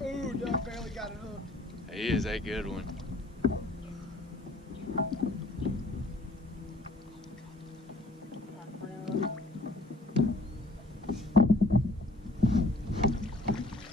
Ooh, Doug barely got it hooked. He is a good one.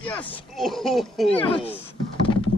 Yes! Oh, Yes!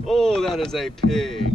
oh, that is a pig.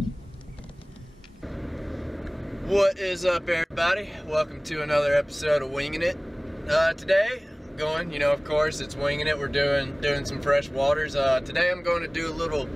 What is up, everybody? Welcome to another episode of Winging It. Uh, today, going, you know, of course, it's Winging It. We're doing doing some fresh waters. Uh, today, I'm going to do a little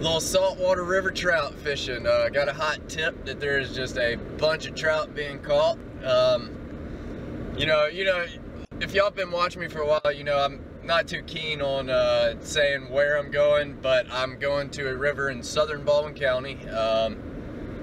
little saltwater river trout fishing. Uh, got a hot tip that there is just a bunch of trout being caught. Um, you know, you know, if y'all been watching me for a while, you know I'm not too keen on uh, saying where I'm going, but I'm going to a river in southern Baldwin County. Um,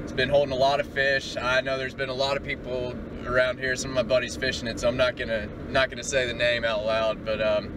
it's been holding a lot of fish. I know there's been a lot of people around here. Some of my buddies fishing it, so I'm not gonna not gonna say the name out loud, but um,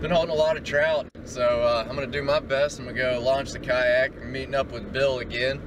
been holding a lot of trout. So uh, I'm gonna do my best. I'm gonna go launch the kayak. I'm meeting up with Bill again.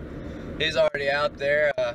He's already out there. Uh,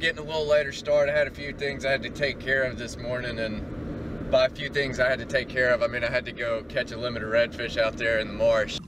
getting a little later start. I had a few things I had to take care of this morning, and by a few things I had to take care of, I mean I had to go catch a limit of redfish out there in the marsh.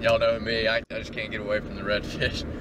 Y'all know me, I, I just can't get away from the redfish.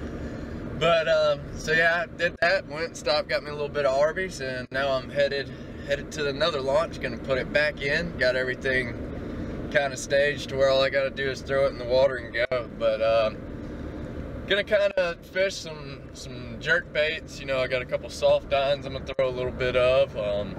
But um, so yeah, I did that. Went, stopped, got me a little bit of Arby's, and now I'm headed headed to another launch. Gonna put it back in. Got everything kind of staged to where all I got to do is throw it in the water and go. But um, gonna kind of fish some some jerk baits. You know, I got a couple soft dines. I'm gonna throw a little bit of. Um,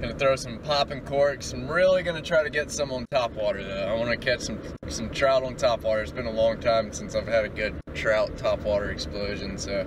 gonna throw some popping corks. I'm really gonna try to get some on top water though. I want to catch some some trout on top water. It's been a long time since I've had a good trout top water explosion. So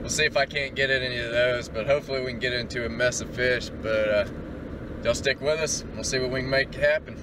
we'll see if I can't get in any of those. But hopefully we can get into a mess of fish. But uh, y'all stick with us. We'll see what we can make happen.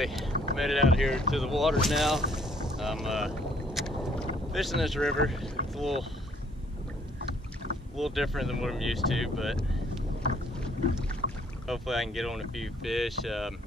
Everybody, made it out here to the water now. I'm uh, fishing this river. It's a little, a little different than what I'm used to, but hopefully I can get on a few fish. Um,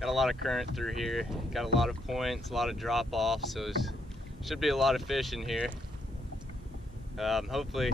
got a lot of current through here. Got a lot of points, a lot of drop offs, so should be a lot of fish in here. Um, hopefully,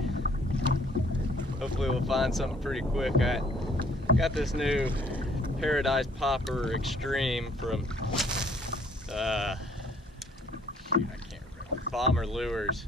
hopefully we'll find something pretty quick. I got this new Paradise Popper Extreme from uh, shoot, I can't remember Bomber Lures,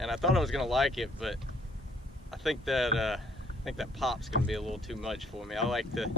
and I thought I was gonna like it, but I think that uh, I think that pop's gonna be a little too much for me. I like the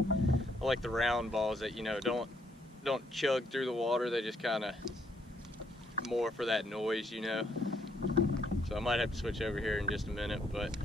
I like the round balls that you know don't don't chug through the water. They just kind of more for that noise, you know. So I might have to switch over here in just a minute, but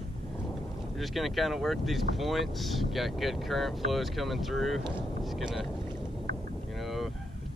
we're just gonna kind of work these points. Got good current flows coming through. Just gonna, you know,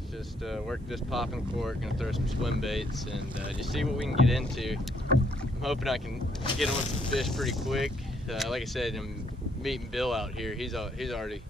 just uh, work this popping cork. Gonna throw some swim baits and uh, just see what we can get into. I'm hoping I can get on some fish pretty quick. Uh, like I said, I'm meeting Bill out here. He's he's already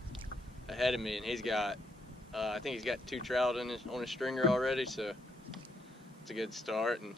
ahead of me, and he's got, uh, I think he's got two trout on his on his stringer already. So it's a good start. And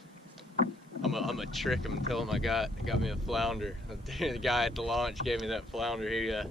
I'm a, I'm a trick him and tell him I got got me a flounder. The guy at the launch gave me that flounder. He uh,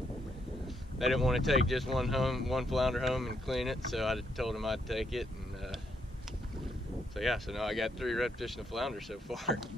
they didn't want to take just one home, one flounder home and clean it, so I told him I'd take it. And uh, so yeah, so now I got three redfish and a flounder so far.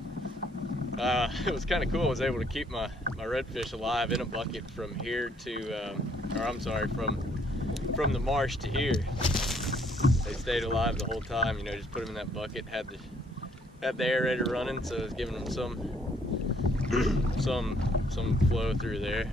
Uh, it was kind of cool. I was able to keep my my redfish alive in a bucket from here to, um, or I'm sorry, from from the marsh to here. They stayed alive the whole time. You know, just put them in that bucket. Had the had the aerator running, so it's giving them some some some flow through there.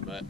But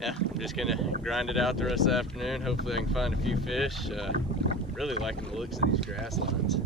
yeah, I'm just gonna grind it out the rest of the afternoon. Hopefully I can find a few fish. Uh, really liking the looks of these grass lines.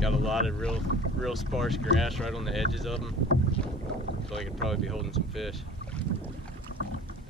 Got a lot of real, real sparse grass right on the edges of them. Feel like I'd probably be holding some fish.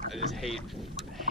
I just hate,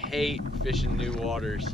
hate fishing new waters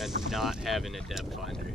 and not having a depth finder.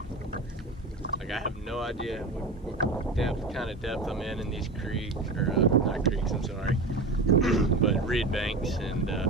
Like I have no idea what, what depth, kind of depth I'm in in these creeks, or uh, not creeks, I'm sorry, but reed banks and uh,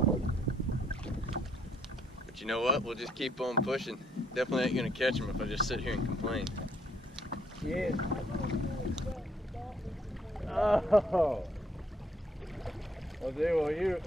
but you know what? We'll just keep on pushing. Definitely ain't gonna catch them if I just sit here and complain. Yeah. Oh. Well, dude, while you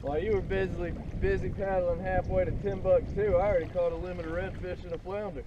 while you were busy busy paddling halfway to Timbuktu, I already caught a limited redfish and a flounder.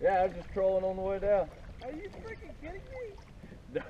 Yeah, I was just trolling on the way down. Are you freaking kidding me? the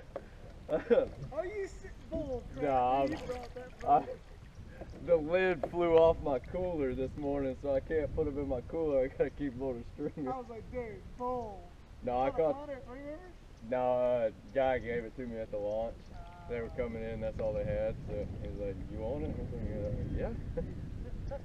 Are you bull crap? Nah, You I'm- brought that I- from lid flew off my cooler this morning, so I can't put them in my cooler. I gotta keep them on a I was like, dude, bull. No, I Caught a caught. flounder at Three Rivers? No, uh, guy gave it to me at the launch. They were coming in, that's all they had. So he was like, "You want it?" I was like, "Yeah."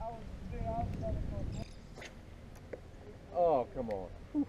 I was, dude, I was about to call. Oh, come on. Whew.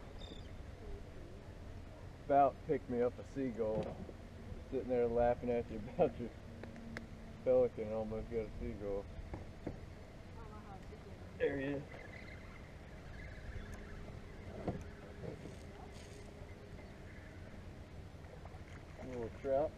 About picked me up a seagull. Sitting there laughing at you about your pelican. Almost got a seagull. There he is. Little trout.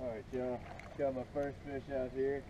Alright, y'all. Got my first fish out here.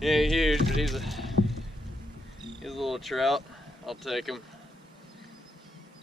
He ain't huge, but he's a he's a little trout. I'll take him.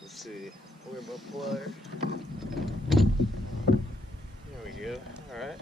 Let's see. Where my pliers? There we go. All right.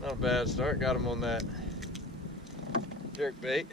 Not a bad start. Got him on that jerk bait.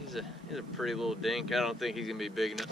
He's a he's a pretty little dink. I don't think he's gonna be big enough.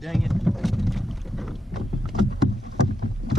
Dang it.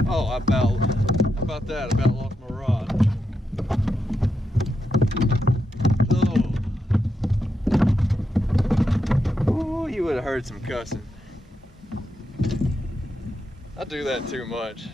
Oh, I about about that? I about lost my rod. Oh. Ooh, you would have heard some cussing. I do that too much.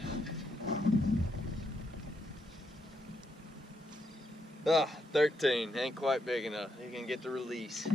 Ah, 13. Ain't quite big enough. You can get the release.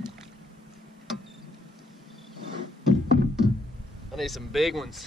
I need some big ones.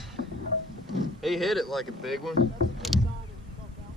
He hit it like a big one. That's a good sign if you fuck out.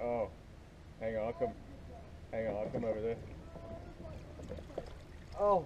Oh, hang on, I'll come. Hang on, I'll come over there. Oh,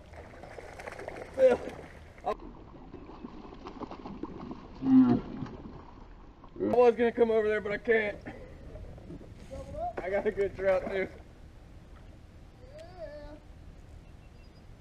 Bill. I I was gonna come over there, but I can't. I got a good trout too. Yeah.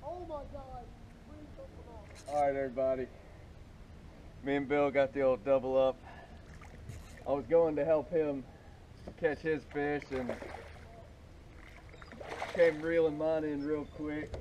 Oh my god. Please don't come off. All right, everybody. Me and Bill got the old double up. I was going to help him catch his fish and came reeling mine in real quick.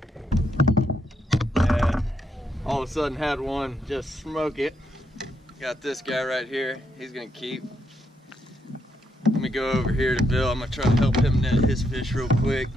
And all of a sudden had one just smoke it. Got this guy right here. He's gonna keep. Let me go over here to Bill. I'm gonna try to help him net his fish real quick.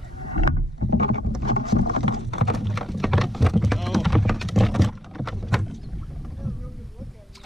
Oh, You got a real good look at it.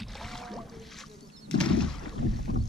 Oh, dude, it's a good one.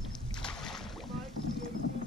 Mike, the 18.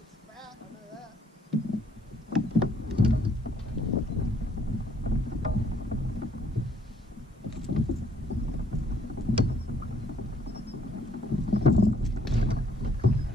It's fat, I know that.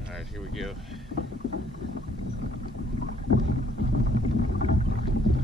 all right, here we go.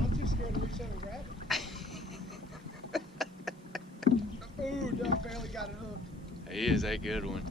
I'm too scared to reach out and grab it. Ooh, Doug barely got it hooked. He is a good one.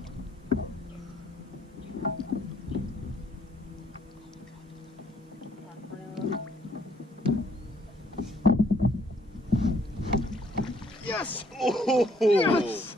Yes! Oh, Yes!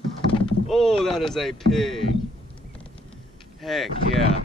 oh, that is a pig. Heck yeah.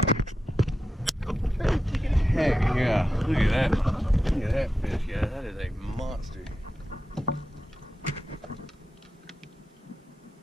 Heck yeah. Look at that. Look at that fish, guys. That is a monster.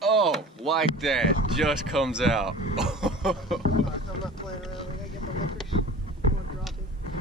Oh, like that. Just comes out. I'm not playing around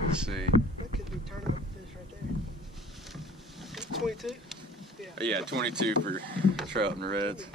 Let's see. That could be tournament fish right there. 22? Yeah, 22 for trout and reds.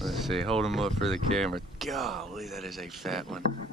Let's see, hold them up for the camera. Golly, that is a fat one.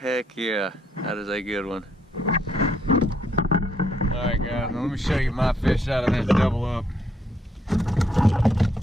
Heck yeah, that is a good one. Now let me show you my fish out of that double up.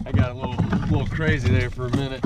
I got a little, little crazy there for a minute.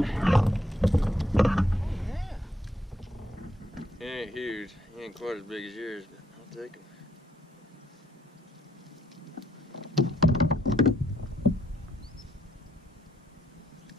He ain't huge. He ain't quite as big as yours, but I'll take him.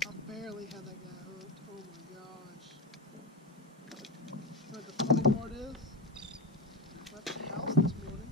I barely had that guy hooked. Oh my gosh. But the funny part is, I left the house this morning.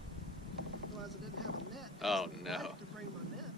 Realized I didn't have a net. Oh, Asked my no. wife To bring my net.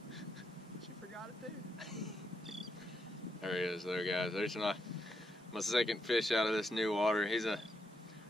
She forgot it too. There he is there guys. There's my my second fish out of this new water. He's a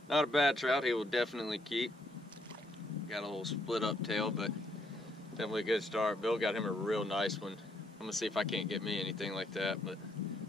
not a bad trout. He will definitely keep. Got a little split up tail, but definitely a good start. Bill got him a real nice one. I'm gonna see if I can't get me anything like that, but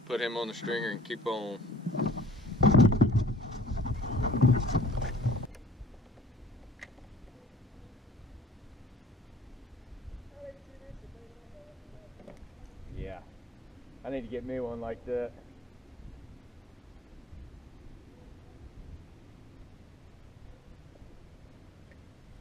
put him on the stringer and keep on. Yeah. I need to get me one like that.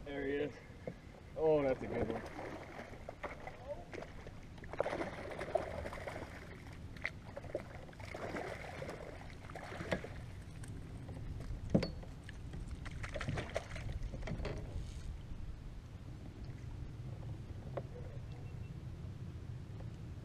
There he is. Oh, that's a good one.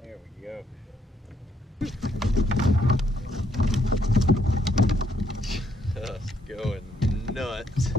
There we go. Just going nuts.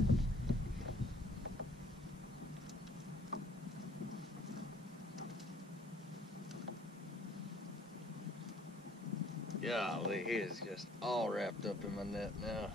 Golly, he is just all wrapped up in my net now.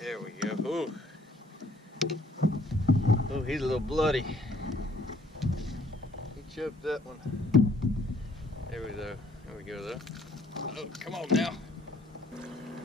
There we go. Ooh. Oh, he's a little bloody. He choked that one. There we go. There we go, though. Oh, come on now.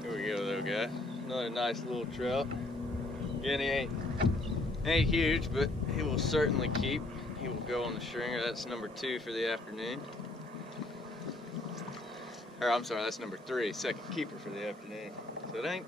Here we go, though, guys. Another nice little trout. Again, he ain't ain't huge, but he will certainly keep. He will go on the stringer. That's number two for the afternoon. Or I'm sorry, that's number three, second keeper for the afternoon. So it ain't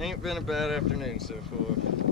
ain't been a bad afternoon so far.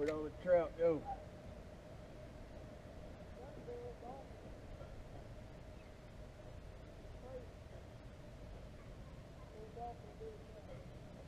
Where'd all the trout go?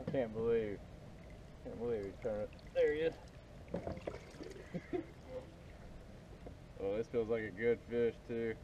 I can't believe, can't believe he's trying to, there he is. oh, this feels like a good fish too.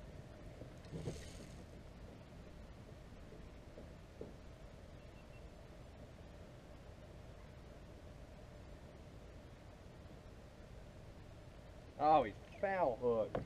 Oh, he's foul hook.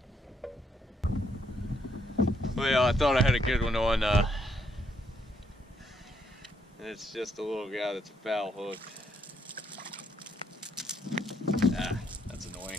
Well, I thought I had a good one on. Uh, it's just a little guy that's a foul hook. Ah, that's annoying.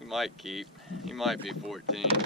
He might keep. He might be 14. He can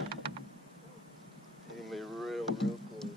be real, real close.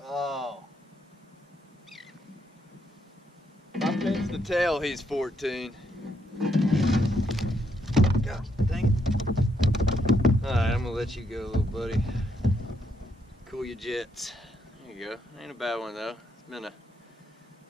Oh. If I pinch the tail, he's 14. Dang it. Alright, I'm gonna let you go, little buddy. Cool your jets. There you go. Ain't a bad one though. It's been a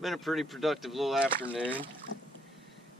been a pretty productive little afternoon.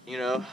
You know,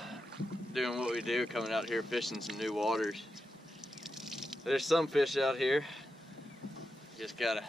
doing what we do, coming out here fishing some new waters. There's some fish out here. Just gotta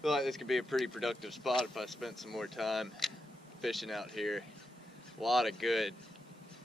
feel like this could be a pretty productive spot if I spent some more time fishing out here. A lot of good,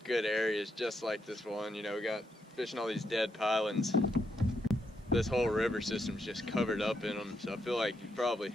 good areas just like this one. You know, we got fishing all these dead pilings. This whole river system's just covered up in them, so I feel like you probably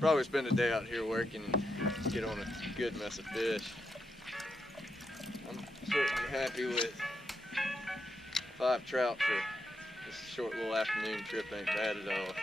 probably spend a day out here working and get on a good mess of fish. I'm certainly happy with five trout for this short little afternoon trip. Ain't bad at all.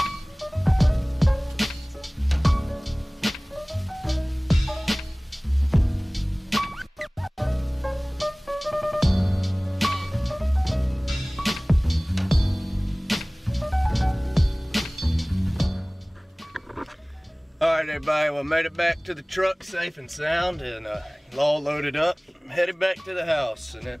Everybody. Well, made it back to the truck safe and sound, and uh, all loaded up. Headed back to the house, and it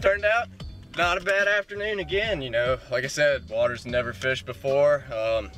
turned out not a bad afternoon again. You know, like I said, water's never fished before. Um,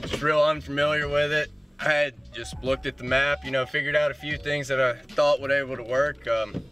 just real unfamiliar with it. I had just looked at the map, you know, figured out a few things that I thought would able to work. Um,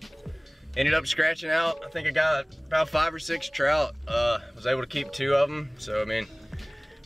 ended up scratching out. I think I got about five or six trout. Uh, was able to keep two of them. So I mean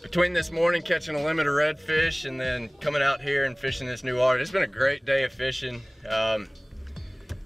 between this morning catching a limit of redfish and then coming out here and fishing this new water, it's been a great day of fishing. Um,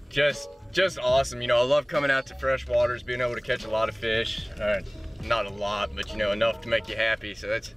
just, just awesome. You know, I love coming out to fresh waters, being able to catch a lot of fish. Uh, not a lot, but you know, enough to make you happy. So that's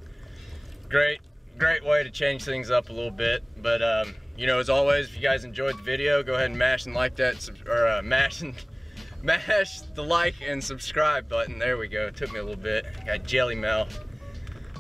great, great way to change things up a little bit. But um, you know, as always, if you guys enjoyed the video, go ahead and mash and like that, or uh, mash and mash the like and subscribe button. There we go. It took me a little bit. Got jelly mouth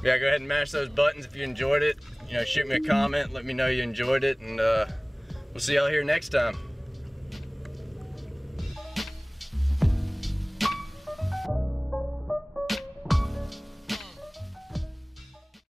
yeah, go ahead and mash those buttons if you enjoyed it. You know, shoot me a comment, let me know you enjoyed it, and uh, we'll see y'all here next time.